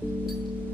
I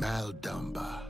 Mal'Damba.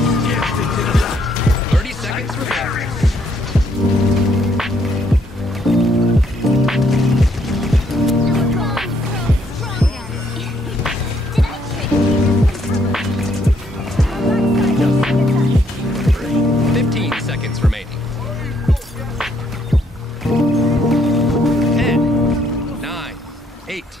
eight,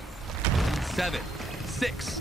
seven, six,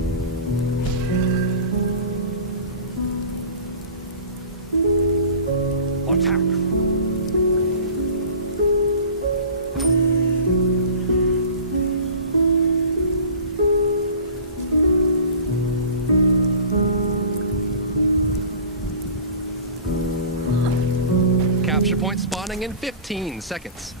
running in 15 seconds.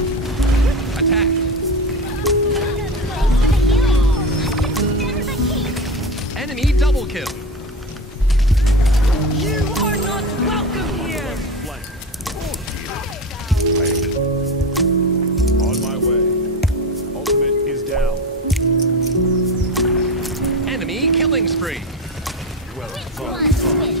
Which one wins?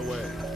my way.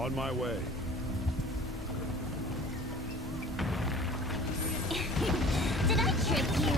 On my way. Did I trick you?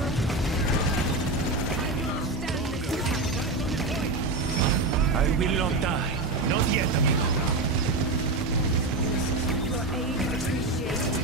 I will not die. Not yet, amigo. Your aid appreciated.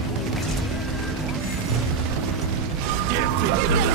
Give to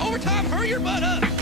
Overtime, hurry your butt up!